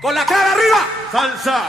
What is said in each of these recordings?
Con la cara arriba. Salsa.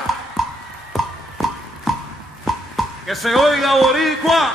Que se oiga boricua.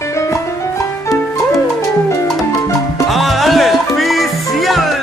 Uh. Ah, dale. Oficial.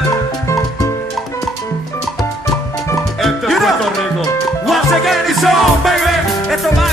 Este es Puerto Rico. Once again, it's on, baby. Esto va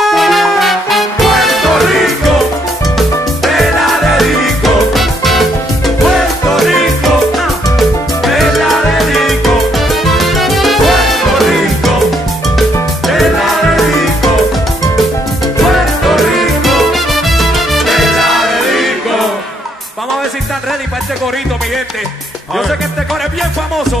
Vamos a ver si están ready para este corito, mi gente. Yo sé que este coro es bien famoso.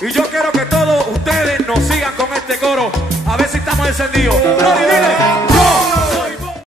Y yo quiero que todos ustedes nos sigan con este coro. A ver si estamos encendidos. No.